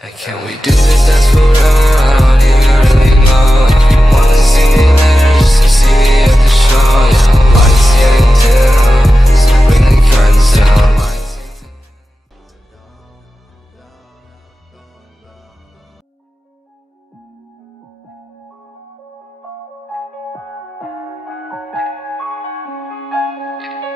Can we do this dance forever? I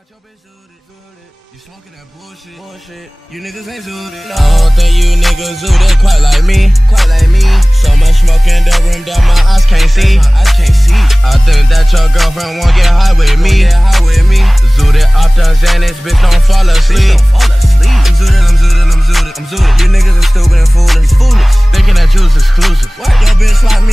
got your bitch zooted, zooted. You smoking that bullshit, bullshit. You niggas ain't zooted. No. I don't think you niggas zooted quite like me, quite like me. So much smoke in the room that my eyes can't see. I can't see. I think that your girlfriend won't get high with me. Get high with me. Zooted off the Xanax, bitch don't fall asleep. Don't fall asleep. I'm zooted, I'm zooted, I'm zooted, I'm zooted. You niggas are stupid and foolish, foolish. Thinking that you's exclusive. What? Your bitch like me,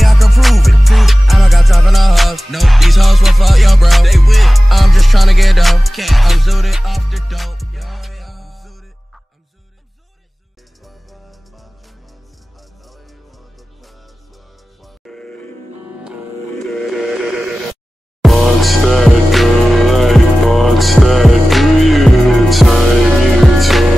I can prove it. Prove no, these hoes will fuck yo, bro. They will. I'm just trying to get dope. Can't. I'm zooted off the dope. Yo, yo.